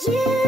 You